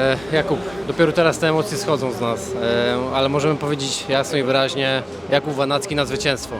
E, Jakub, dopiero teraz te emocje schodzą z nas, e, ale możemy powiedzieć jasno i wyraźnie, Jakub Wanacki na zwycięstwo.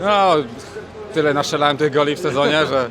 No, tyle naszczelałem tych goli w sezonie, że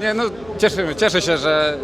nie, no, cieszę, cieszę się, że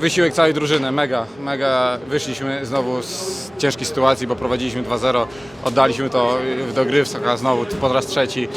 wysiłek całej drużyny, mega, mega wyszliśmy znowu z ciężkiej sytuacji, bo prowadziliśmy 2-0, oddaliśmy to w dogrywce, a znowu po raz trzeci.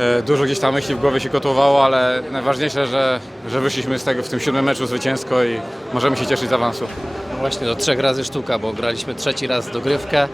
E, Dużo gdzieś tam myśli w głowie się kotłowało, ale najważniejsze, że, że wyszliśmy z tego w tym siódmym meczu zwycięsko i możemy się cieszyć z awansu. No właśnie do trzech razy sztuka, bo graliśmy trzeci raz dogrywkę,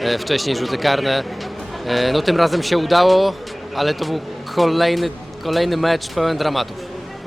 e, wcześniej rzuty karne. E, No tym razem się udało, ale to był kolejny, kolejny mecz pełen dramatów.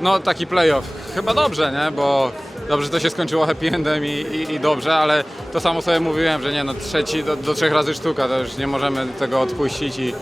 No taki playoff. Chyba dobrze, nie? Bo dobrze to się skończyło happy endem i, i, i dobrze, ale to samo sobie mówiłem, że nie no trzeci do, do trzech razy sztuka, to już nie możemy tego odpuścić i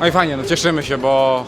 no i fajnie, no cieszymy się, bo,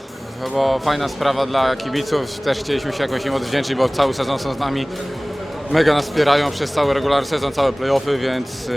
bo fajna sprawa dla kibiców, też chcieliśmy się jakoś im odwdzięczyć, bo cały sezon są z nami, mega nas wspierają przez cały regularny sezon, całe playoffy, więc yy,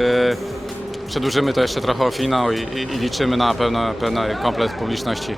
przedłużymy to jeszcze trochę o finał i, i, i liczymy na pewno, pewny komplet publiczności.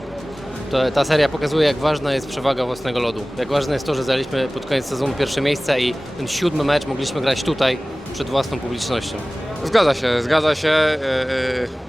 To, ta seria pokazuje, jak ważna jest przewaga własnego lodu. Jak ważne jest to, że zajęliśmy pod koniec sezonu pierwsze miejsce i ten siódmy mecz mogliśmy grać tutaj przed własną publicznością. Zgadza się, zgadza się. Yy, yy,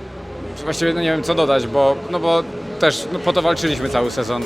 właściwie no nie wiem co dodać, bo, no bo też no po to walczyliśmy cały sezon.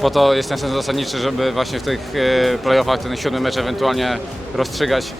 Po to jest ten sezon zasadniczy, żeby właśnie w tych yy, playoffach ten siódmy mecz ewentualnie rozstrzygać.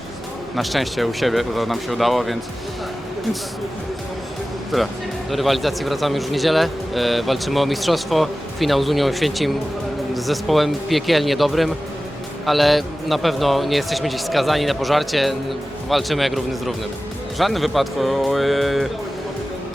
Na szczęście u siebie to nam się udało, więc, więc tyle. Do rywalizacji wracamy już w niedzielę. E, walczymy o mistrzostwo. Finał z Unią Święcim z zespołem piekielnie dobrym, ale na pewno nie jesteśmy gdzieś skazani na pożarcie. Walczymy jak równy z równym. W żadnym wypadku yy,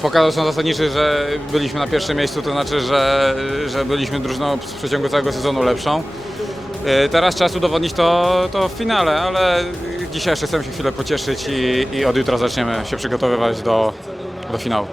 pokazał są zasadniczy, że byliśmy na pierwszym miejscu, to znaczy, że, że byliśmy drużyną w przeciągu całego sezonu lepszą. Yy, Teraz czas udowodnić to, to w finale, ale dzisiaj jeszcze chcemy się chwilę pocieszyć i, i od jutra zaczniemy się przygotowywać do, do finału.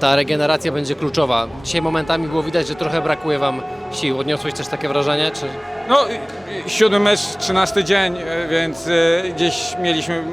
Ta regeneracja będzie kluczowa. Dzisiaj momentami było widać, że trochę brakuje Wam sił. Odniosłeś też takie wrażenie? Czy... No, y, y, siódmy mecz, trzynasty dzień, y, więc y, gdzieś mieliśmy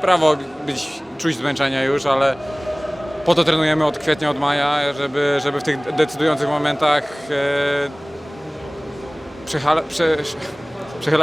prawo być, czuć zmęczenie już, ale po to trenujemy od kwietnia, od maja, żeby, żeby w tych decydujących momentach e,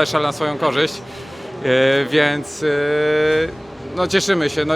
szal na swoją korzyść. E, więc e, no, cieszymy się. No,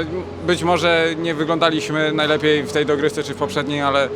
być może nie wyglądaliśmy najlepiej w tej dogrywce czy w poprzedniej, ale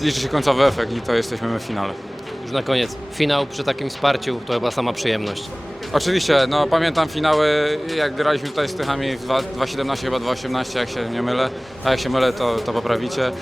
liczy się końcowy efekt i to jesteśmy my w finale. Już na koniec. Finał przy takim wsparciu to chyba sama przyjemność. Oczywiście, no pamiętam finały, jak graliśmy tutaj z Tychami w dwa- 2.17, chyba 2.18, jak się nie mylę, a jak się mylę, to, to poprawicie. Eee,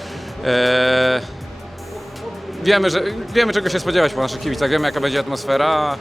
wiemy, że, wiemy, czego się spodziewać po naszych kibicach, wiemy, jaka będzie atmosfera,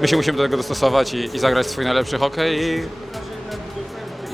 my się musimy do tego dostosować i, i zagrać swój najlepszy hokej i,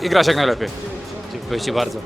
i grać jak najlepiej. Dziękuję Ci bardzo.